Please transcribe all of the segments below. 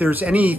there's any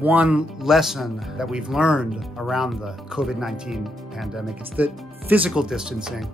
one lesson that we've learned around the COVID 19 pandemic, it's that physical distancing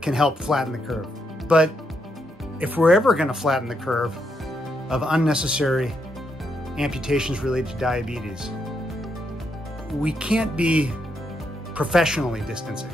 can help flatten the curve. But if we're ever going to flatten the curve of unnecessary amputations related to diabetes, we can't be professionally distancing.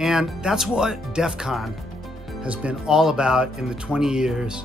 And that's what DFCon has been all about in the 20 years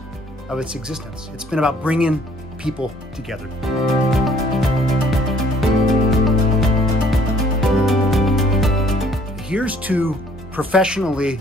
of its existence. It's been about bringing people together. Here's to professionally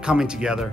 coming together,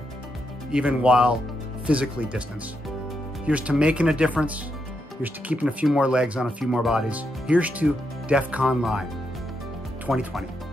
even while physically distanced. Here's to making a difference. Here's to keeping a few more legs on a few more bodies. Here's to DFCon Live 2020.